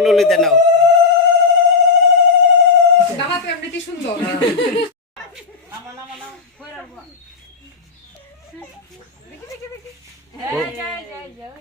কুলুলিতে নাও। দাদা তো এমনিতেই সুন্দর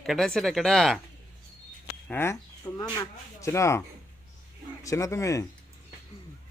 কেটা সেটা কেটা হ্যাঁ? চিনো? চিনো তুমি?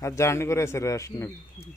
আর জার্নি করে এসে আসনে।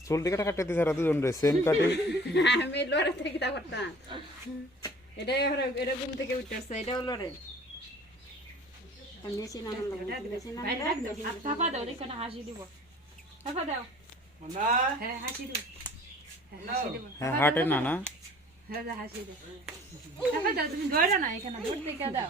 চুল টিকাটা কাটতে দিছে আর দুজন রে সেম কাটিং আমি লড়ে থেকে তা করতাম। এটা এটা ঘুম থেকে উঠতেছে এটা হলো রে বেশি না বেশি না দাও দেখো হাসি দিব থাপা দাও হ্যাঁ হাসি দিব হ্যাঁ হাটে না না? হ্যাঁ হাসি দে থাপা দাও তুমি না এখানে দাও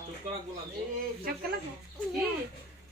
কি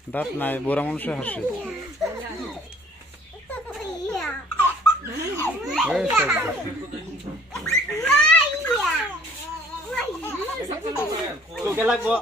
দাঁত নাই বুড়া মানুষের হাসি। হাসি। তোকে লাগবো।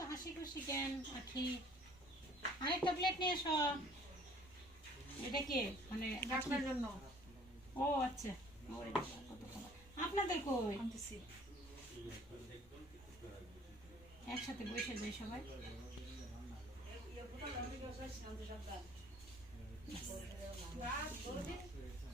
হাসি খুশি কেন আঠি আরেকটা প্লেট নিয়ে এসো। এটা কি? মানে আপনার জন্য। ও আচ্ছা। আপনাদের কই? একসাথে বসে যাই সবাই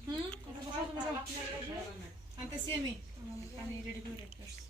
হুম ওটা বসাও তো বসাও আমি পানি রেডি করে আসছি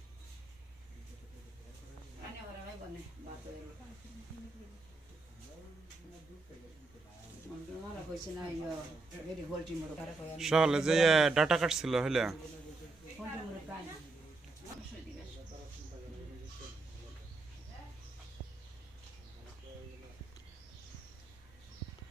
সকালে যে ডাটা কাটছিল হইলে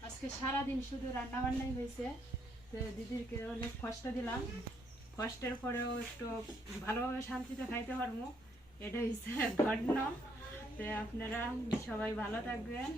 আজকে সারা দিন শুধু রান্না বান্নাই হয়েছে। তো দিদিরকে অনেক কষ্ট দিলাম। কষ্টের পরেও একটু ভালোভাবে শান্তিতে খাইতে পারব। এটা হচ্ছে ধন্য তো আপনারা সবাই ভালো থাকবেন।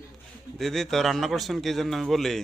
দিদি তো রান্না করছেন কি জন্য আমি বলি?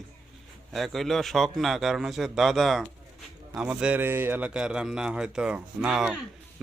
এক হইল শখ না কারণ হচ্ছে দাদা আমাদের এই এলাকার রান্না হয়তো না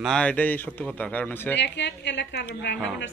না। এটাই সত্যি কথা কারণ হচ্ছে এক এক এলাকার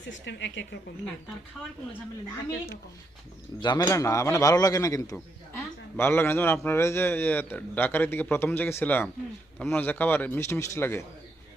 সিস্টেম এক এক রকম। না তার খাওয়ার কোনো ঝামেলা নেই আমি ঝামেলা না মানে ভালো লাগে না কিন্তু। ভালো লাগে না। যেমন আপনারা এই যে ইয়ে, ঢাকার দিকে প্রথম যে ছিলাম তখন যে খাবার মিষ্টি মিষ্টি লাগে।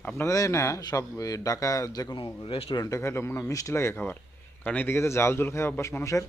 আপনাদের এই না সব ঢাকা যে কোনো রেস্টুরেন্টে খাইলে মনে হয় মিষ্টি লাগে খাবার। কারণ এইদিকে যে জাল জল খায় অভ্যাস মানুষের। আহ,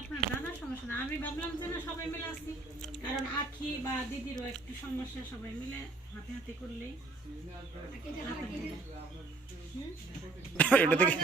আপনার দাদার সমস্যা না। আমি ভাবলাম যে না সবাই মিলে আসি কারণ আখি বা দিদিরও একটু সমস্যা সবাই মিলে হাতে হাতে করলেই। এটা থেকে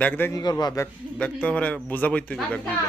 ব্যাগ দিয়ে কি করবা? ব্যাগ ব্যাগ তো ঘরে বুঝাবই তুই ব্যাগ নিলে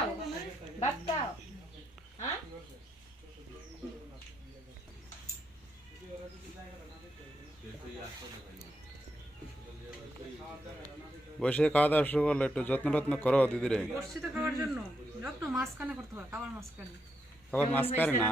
বসে খাওয়া দাওয়া শুরু করল একটু যত্ন টত্ন করো দিদিরে তো খাওয়ার জন্য। যত্ন মাঝখানে করতে হয় খাবার মাঝখানে। না।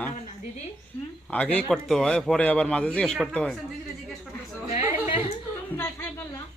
আগেই করতে হয় পরে আবার মাঝে জিজ্ঞেস করতে হয়। জিজ্ঞেস করতেছো। তোমরা খাই বললাম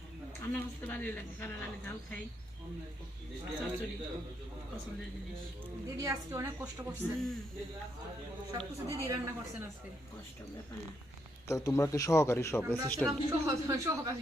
আমার হচ্ছে ভালো লাগে কারণ আমি ঝাল খাই। চচ্চড়ি পছন্দের জিনিস। দিদি আজকে অনেক কষ্ট করছেন সবকিছু দিদি রান্না করছেন আজকে। কষ্ট ব্যাপার না। তা তোমরা কি সহকারী সব অ্যাসিস্ট্যান্ট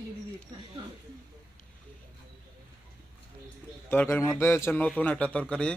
দিদি। তরকারির মধ্যে হচ্ছে নতুন একটা তরকারি।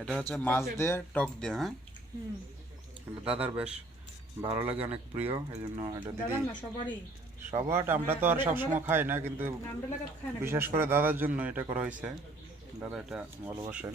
এটা হচ্ছে মাছ দিয়ে টক দিয়ে হ্যাঁ? এটা দাদার বেশ। ভালো লাগে অনেক প্রিয় এই জন্য এটা দিদি না সবারই। সবার আমরা তো আর সবসময় খাই না কিন্তু আমরা লাগা খায় না বিশেষ করে দাদার জন্য এটা করা হয়েছে। দাদা এটা ভালোবাসেন।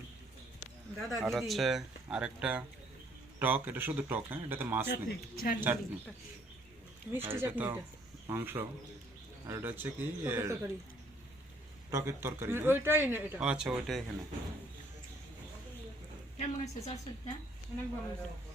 দাদা আর হচ্ছে আরেকটা টক এটা শুধু টক হ্যাঁ এটাতে মাছ নেই। চাটনি এটা তো মাংস। আর এটা হচ্ছে কি টকের তরকারি। না? ওইটাই না এটা। আচ্ছা ওইটা এখানে। কেমন আছে চচ্চড়িটা অনেক ভালো হয়েছে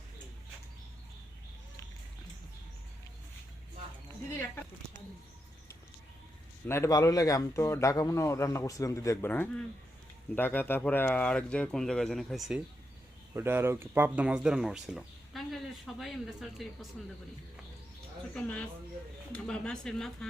দিদি একটা না এটা ভালোই লাগে আমি তো ঢাকা মনে রান্না করছিলাম তুই একবার হ্যাঁ? ঢাকা তারপরে আরেক জায়গায় কোন জায়গায় জানি খাইছি ওটা আর কি পাবদা মাছ দিয়ে রান্না করছিল। টাঙ্গাইলের সবাই আমরা চচ্চড়ি পছন্দ করি। ছোট মাছ বা মাছের মাথা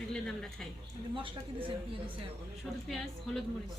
এগুলো আমরা খাই। মশলা কি দিছেন কি দিছেন শুধু পেঁয়াজ হলুদ মরিচ।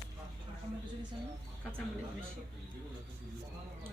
কোনো কিছু দিছেন না কাঁচা মরিচ বেশি।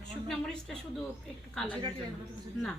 শুকনো মরিচটা শুধু একটু কালার না।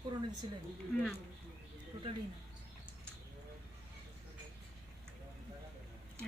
পুরনো না। টোটালি না।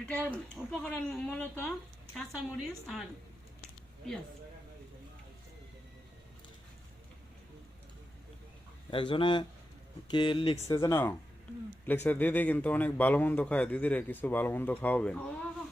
এটার উপকরণ মূলত কাঁচা মরিচ আর পেঁয়াজ। একজনে কি লিখছে জানো? লিখছে দিদি কিন্তু অনেক ভালো মন্দ খায়। দিদিরে কিছু ভালো মন্দ খাওয়াবেন।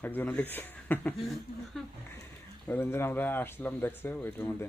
একজনে লিখছে ওই দিন আমরা আসছিলাম দেখছে ওইটার মধ্যে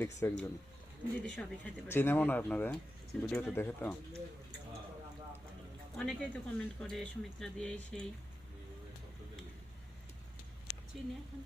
লিখছে একজন। চিনে মনে হয় আপনারা ভিডিওতে দেখে তো? অনেকেই তো কমেন্ট করে সুমিত্রা দিয়ে সেই। চিনি এখন।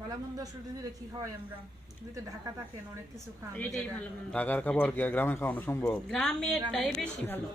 ভালো মন্দ শুধু কি হয় আমরা? যদি তো ঢাকা থাকেন অনেক কিছু খান। এটাই ভালো মন্দ। ঢাকার খাবার কি গ্রামে খাওয়ানো সম্ভব? গ্রামেরটাই বেশি ভালো।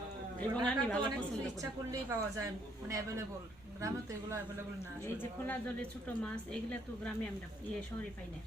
এবং আমি ভালো পছন্দ ইচ্ছা করলেই পাওয়া যায় মানে অ্যাভেলেবল গ্রামে তো এগুলো অ্যাভেলেবল না। এই যে খোলা জলে ছোট মাছ এগুলা তো গ্রামে আমরা ইয়ে শহরে পাই না।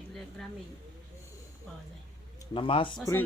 এগুলো গ্রামেই পাওয়া যায়। না মাছ ফ্রি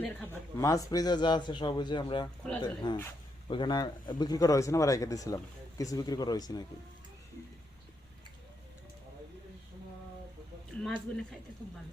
মাছ ফ্রিজে যা আছে সব ওই যে আমরা হ্যাঁ ওইখানে বিক্রি করা হয়েছে না বা রেখে দিয়েছিলাম। কিছু বিক্রি করা হয়েছে নাকি? মাছগুলো খাইতে খুব ভালো।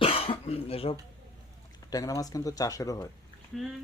এসব ট্যাংরা মাছ কিন্তু চাষেরও হয়। হুম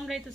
আমরাই তো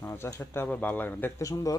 হ্যাঁ, চাষেরটা আবার ভালো লাগে না। দেখতে সুন্দর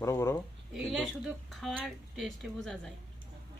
বড় বড় এগুলা শুধু খাওয়ার টেস্টে বোঝা যায়।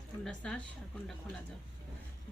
কোনটা চাষ আর কোনটা খোলা জল।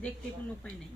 দেখতে কোনো উপায় নেই।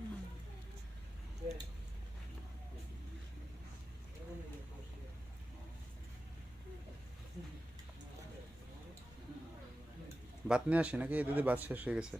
ভাত নিয়ে আসি নাকি? দিদি ভাত শেষ হয়ে গেছে।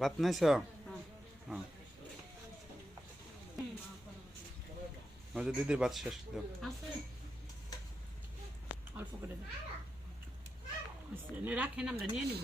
ভাত নাইছ দিদির ভাত শেষ দাও অল্প করে আচ্ছা, রাখেন আমরা নিয়ে নিব।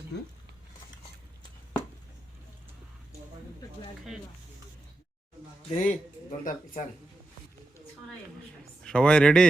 সবাই রেডি?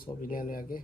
ছবি নিয়ে আগে।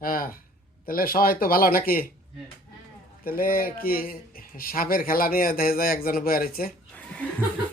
হ্যাঁ তাহলে সবাই তো ভালো নাকি? তাহলে কি সাপের খেলা নিয়ে দেখা যায় একজন বয়ে রয়েছে?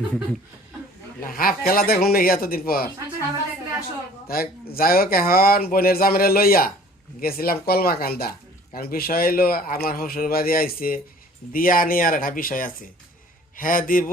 না হাফ খেলা দেখুন নাকি এতদিন পর? তাই যাই হোক এখন বোনের জামেরে লইয়া গেছিলাম কলমা কান্দা কারণ বিষয় হইল আমার শ্বশুর বাড়ি আইছে দিয়া নিয়ে আর একটা বিষয় আছে। হ্যাঁ দিব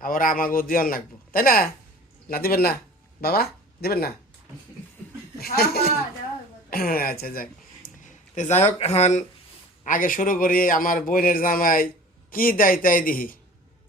আবার আমাকেও দিয়ন লাগবো। তাই না? না দিবেন না? বাবা দিবেন না? আচ্ছা যাক। তো যাই হোক এখন আগে শুরু করি আমার বোনের জামাই কি দেয় তাই দিহি।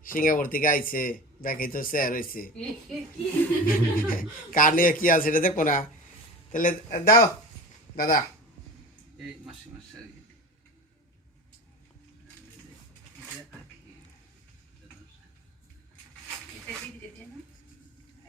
সিঙ্গাপুর থেকে আইছে ব্যাকে তো চেয়ার হয়েছে কার নিয়ে কি আছে এটা দেখো না। তাহলে দাও দাদা।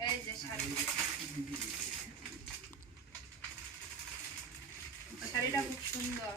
এই শাড়িটা খুব সুন্দর।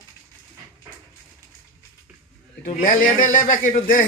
একটু মেল এনে লে ব্যাকে একটু দেখ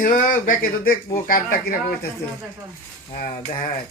ব্যাকে একটু দেখব কারটা কীরকম হইতেছে হ্যাঁ দেখায়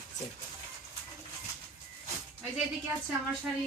আচ্ছা। ওই যে এদিকে আছে আমার শাড়ি।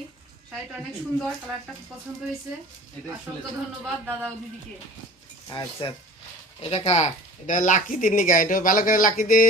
শাড়িটা অনেক সুন্দর কালারটা খুব পছন্দ হয়েছে। অসংখ্য ধন্যবাদ দাদা ও দিদিকে। আচ্ছা। এটা কা এটা লাকি দিন নিকা এটা ভালো করে লাকি দে।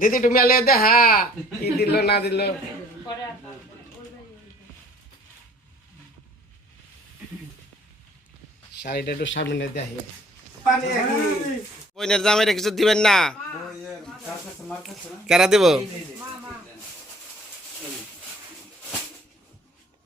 দিদি তুমি আলে দেখা কি দিল না দিল। শাড়িটা একটু সামনে দেখি। বইনের জামাইটা কিছু দিবেন না? কেরা দিব?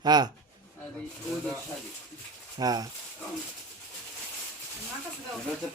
হ্যাঁ। হ্যাঁ।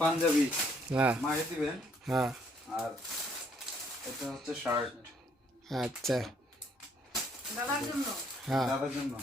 পাঞ্জাবি। হ্যাঁ। মাকে দিবেন। হ্যাঁ। আর এটা হচ্ছে শার্ট। আচ্ছা। দাদার জন্য। হ্যাঁ। দাদার জন্য।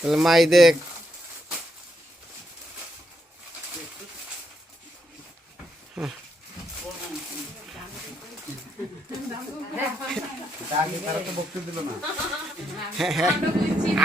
তাহলে মাই দেখ আগে তারা তো বক্তব্য দিল না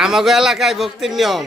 আমাকে এলাকায় ভক্তির নিয়ম।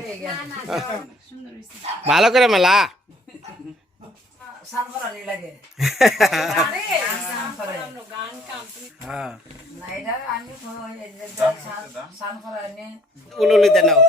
ভালো করে মেলা। হ্যাঁ। উলুলিতে নাও।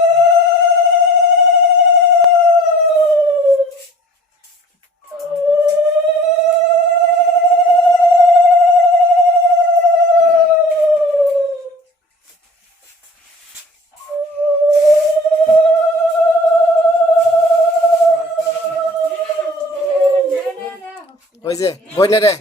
ওই যে বইনারে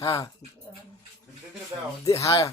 হ্যাঁ। দি- হ্যাঁ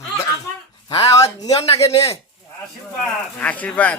হ্যাঁ ও নিয়ন নাকি নে? আশীর্বাদ।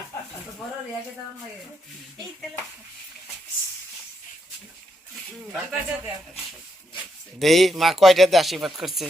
দেই মা কয়টা দিয়ে আশীর্বাদ করছে?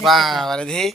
বাবারে দেই।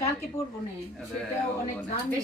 কালকে পড়ব না সেটাও অনেক দামি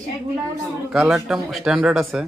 কালারটা স্ট্যান্ডার্ড আছে।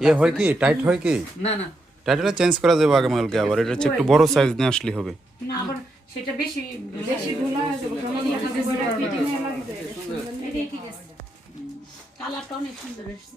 ইয়ে হয় কি টাইট হয় কি? না না। টাইট হলে চেঞ্জ করা যাবে আগামীকালকে আবার। এটা হচ্ছে একটু বড় সাইজ নিয়ে আসলে হবে। না আবার সেটা বেশি বেশি এটাই ঠিক আছে। কালারটা অনেক সুন্দর এসেছে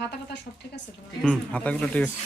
হাতা পাতা সব ঠিক আছে তো? হুম হাতাগুলো ঠিক আছে।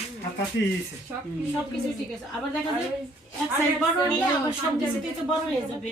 সবকিছু ঠিক আছে। আবার দেখা যায় এক সাইড বড় হলে আবার সব কিছুতেই তো বড় হয়ে যাবে।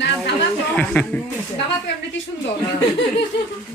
না দাদা তো দাদা তো এমনিতেই সুন্দর।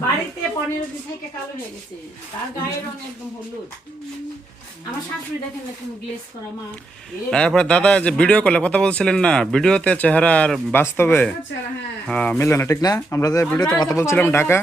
বাড়িতে পনেরো দিন থেকে কালো হয়ে গেছে। তার গায়ের রং একদম হলুদ। আমার শাশুড়ি দেখেন না কোনো গ্লেজ করা মা। এ তারপরে দাদা যে ভিডিও কলে কথা বলছিলেন না ভিডিওতে চেহারা আর বাস্তবে হ্যাঁ। মিলে না ঠিক না? আমরা যে ভিডিওতে কথা বলছিলাম ঢাকা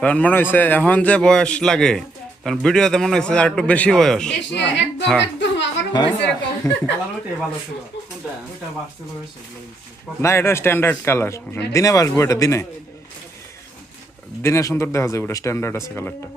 তখন মনে হয়েছে এখন যে বয়স লাগে তখন ভিডিওতে মনে হয়েছে আর একটু বেশি বয়স। বেশি এরকম। না এটা স্ট্যান্ডার্ড কালার দিনে বাসবো এটা দিনে। দিনে সুন্দর দেখা যায় ওটা স্ট্যান্ডার্ড আছে কালারটা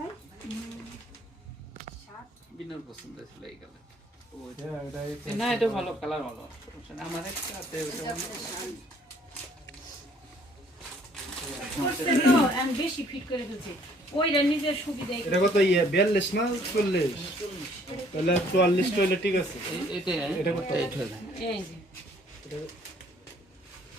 বিনার পছন্দ ছিল এই কালার না এটা ভালো কালার ভালো। আমার একটা আছে ওটা করছে তো আমি বেশি ফিট করে ফেলছি। ওইটা নিজের সুবিধাই এটা কত ইয়ে? বিয়াল্লিশ না চল্লিশ? তাহলে চুয়াল্লিশ হইলে ঠিক আছে। এটা এটা কত? টাইট হয়ে যায় এই যে।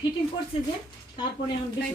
ফিটিং করছে যে তারপরে এখন বেশি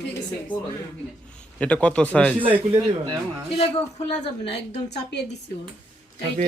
বড় দেখো কিনে। এটা কত সাইজ সিলাই খুলে দিবা? দিলে খোলা যাবে না একদম চাপিয়ে দিছি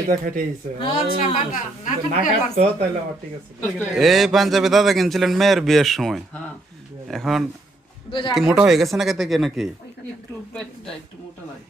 এটা খাইতে দিছে আচ্ছা এই পাঞ্জাবি দাদা কিনছিলেন মেয়ের বিয়ের সময়। হ্যাঁ। এখন কি মোটা হয়ে গেছে নাকি থেকে নাকি? একটু পেটটা একটু মোটা লাগে।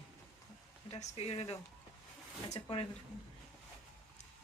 আচ্ছা পরে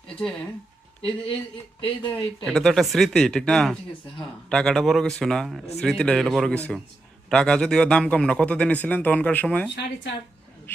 এটা এই এই আচ্ছা পরে দা এইটা। এটা তো একটা স্মৃতি ঠিক না? ঠিক আছে হ্যাঁ। টাকাটা বড় কিছু না? স্মৃতিটা হলো বড় কিছু। টাকা যদিও দাম কম না কত দিন ছিলেন তখনকার সময়? সাড়ে চার।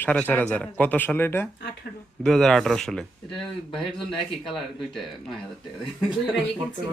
সাড়ে চার হাজার। কত সালে এটা? আঠারো। দু হাজার আঠারো সালে। এটা ভাইয়ের জন্য একই কালার দুইটা নয় হাজার টাকা দুই ভাই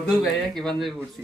দুই একই পড়ছি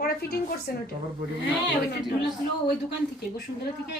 পরে ফিটিং করছেন ওটা। হ্যাঁ ওইটা ঢুলা ওই দোকান থেকে বসুন্ধরা থেকে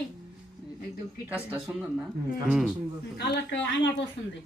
একদম ফিট কাজটা সুন্দর না? কালারটা আমার পছন্দের।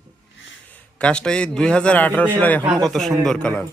কাজটা এই দুই হাজার আঠারো সালের এখনও কত সুন্দর কালার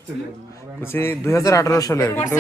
বলছি দুই হাজার আঠারো সালের কিন্তু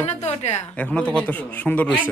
এখনও তো কত সুন্দর রয়েছে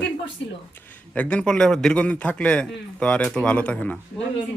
একদিন পরলে আবার দীর্ঘদিন থাকলে তো আর এত ভালো থাকে না।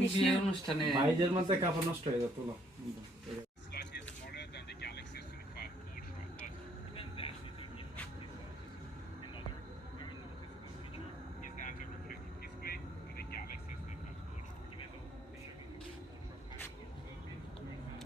বিয়ে অনুষ্ঠানে ভাইজের মধ্যে কাপড় নষ্ট হয়ে যেত না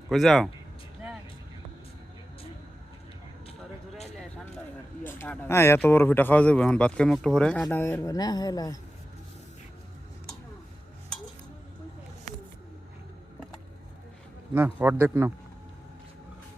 কই যাও হ্যাঁ এত বড় পিঠা খাওয়া যাবে এখন ভাত খাইম একটু পরে না অর্ধেক না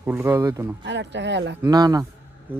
ফুল খাওয়া যাইতো না আর একটা খেলা না না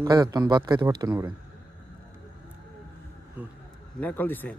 খাই যেত না ভাত খাইতে পারতো না ওরে না কল দিছে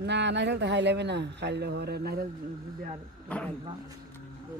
না নাইরাল তো খাইলামই না খাইলে হরে নাইরাল যদি আর খাইলাম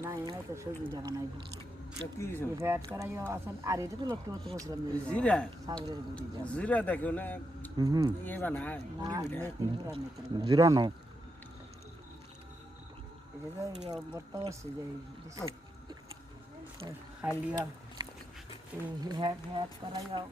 নাই হয়তো সবজি জায়গা নাই ফ্যাট করাইও আছেন আর এটা তো লক্ষ্য করতে পারছিলাম জিরা সাগরের গুড়ি যা জিরা দেখো না হুম ইয়ে বানায় না মেথি পুরা মেথি জিরা নো এটা তো বর্তা আছে যে খালিয়া হ্যাট হ্যাট করাইও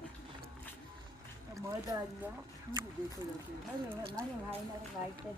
ময়দা আনিয়া শুধু দেখে যাচ্ছে না ভাই না ভাইতে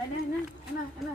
না না না না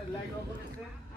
el like, no